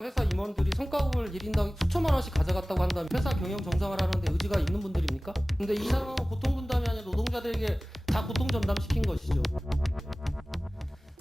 회사 임원들이 성과급을 1인당 수천만 원씩 가져갔다고 한다면 회사 경영 정상을 하는데 의지가 있는 분들입니까? 근데 이 상황은 고통 분담이 아니라 노동자들에게 다 고통 전담시킨 것이죠.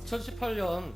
2018년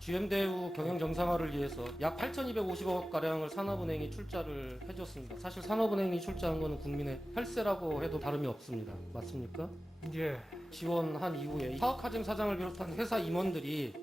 GM대우 경영 정상화를 위해서 약 8,250억 가량을 산업은행이 출자를 해줬습니다. 사실 산업은행이 출자한 거는 국민의 혈세라고 해도 다름이 없습니다. 맞습니까? 예, 지원한 이후에 사업카잼 사장을 비롯한 회사 임원들이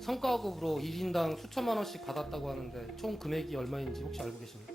성과급으로 1인당 수천만 원씩 받았다고 하는데 총 금액이 얼마인지 혹시 알고 계십니까?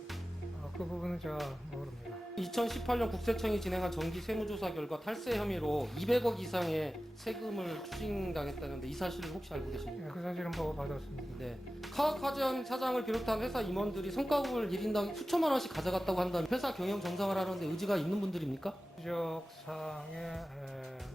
아, 그 부분은 제가 모릅니다. 2018년 국세청이 진행한 정기 세무조사 결과 탈세 혐의로 200억 이상의 세금을 추징당했다는데 이 사실을 혹시 알고 계십니까? 예, 그 사실은 보고 받았습니다. 네. 카카전 사장을 비롯한 회사 임원들이 성과급을 1인당 수천만 원씩 가져갔다고 한다면 회사 경영 정상을 하는데 의지가 있는 분들입니까? 지적상의 에,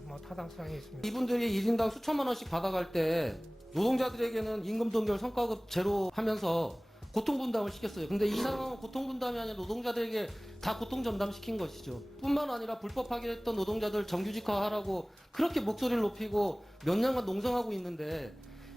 뭐 타당성이 있습니다. 이분들이 1인당 수천만 원씩 받아갈 때 노동자들에게는 임금 동결 성과급 제로 하면서 고통 분담을 시켰어요. 근데 이 상황은 고통 분담이 아니라 노동자들에게 다 고통 전담시킨 것이죠. 뿐만 아니라 불법하게 했던 노동자들 정규직화하라고 그렇게 목소리를 높이고 몇 년간 농성하고 있는데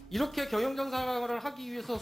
이렇게 경영 정상화를 하기 위해서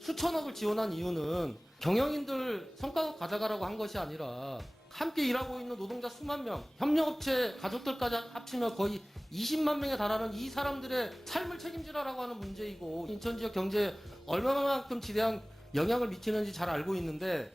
수천억을 지원한 이유는 경영인들 성과급 가져가라고 한 것이 아니라 함께 일하고 있는 노동자 수만 명, 협력업체 가족들까지 합치면 거의 20만 명에 달하는 이 사람들의 삶을 책임지라라고 하는 문제이고 인천 지역 경제에 얼마만큼 지대한 영향을 미치는지 잘 알고 있는데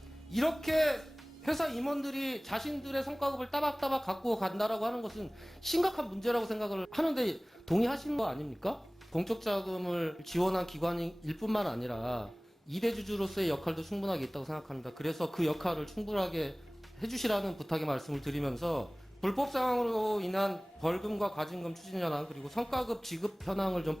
이렇게 회사 임원들이 자신들의 성과급을 따박따박 갖고 간다라고 하는 것은 심각한 문제라고 생각을 하는데 동의하시는 거 아닙니까? 공적 자금을 지원한 기관일 뿐만 아니라 이대주주로서의 역할도 충분하게 있다고 생각합니다. 그래서 그 역할을 충분하게 해주시라는 부탁의 말씀을 드리면서 불법 상황으로 인한 벌금과 과징금 추진 현황 그리고 성과급 지급 현황을 좀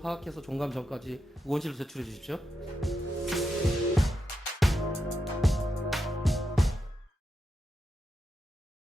파악해서 종감 전까지 의원실로 제출해 주십시오.